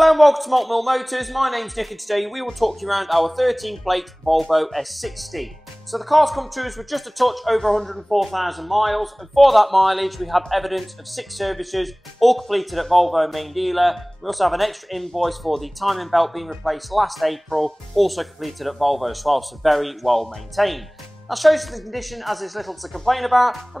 Hello and welcome to Malt Mill Motors. My name's Nick and today we will talk you around our 13 plate Volvo S60. So the car's come to us with just a touch over 104,000 miles and for that mileage we have evidence of six services all completed at Volvo main dealer. We also have an extra invoice for the timing belt being replaced last April, also completed at Volvo as well, so very well maintained. That shows you the condition as there's little to complain about. There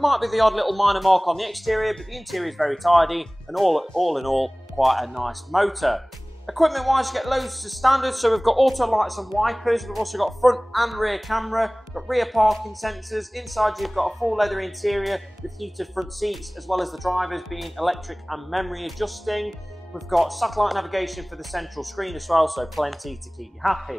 might be the odd little minor mark on the exterior, but the interior is very tidy and all, all in all, quite a nice motor. Equipment wise, you get loads of standards. So we've got auto lights and wipers. We've also got front and rear camera, got rear parking sensors. Inside you've got a full leather interior with heated front seats, as well as the drivers being electric and memory adjusting. We've got satellite navigation for the central screen as well, so plenty to keep you happy.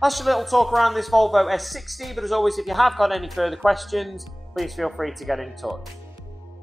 That's your little talk around this Volvo S60, but as always, if you have got any further questions, please feel free to get in touch.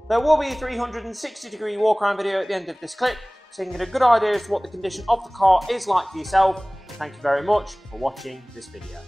There will be a 360 degree walk around video at the end of this clip, so you can get a good idea as to what the condition of the car is like for yourself. Thank you very much for watching this video.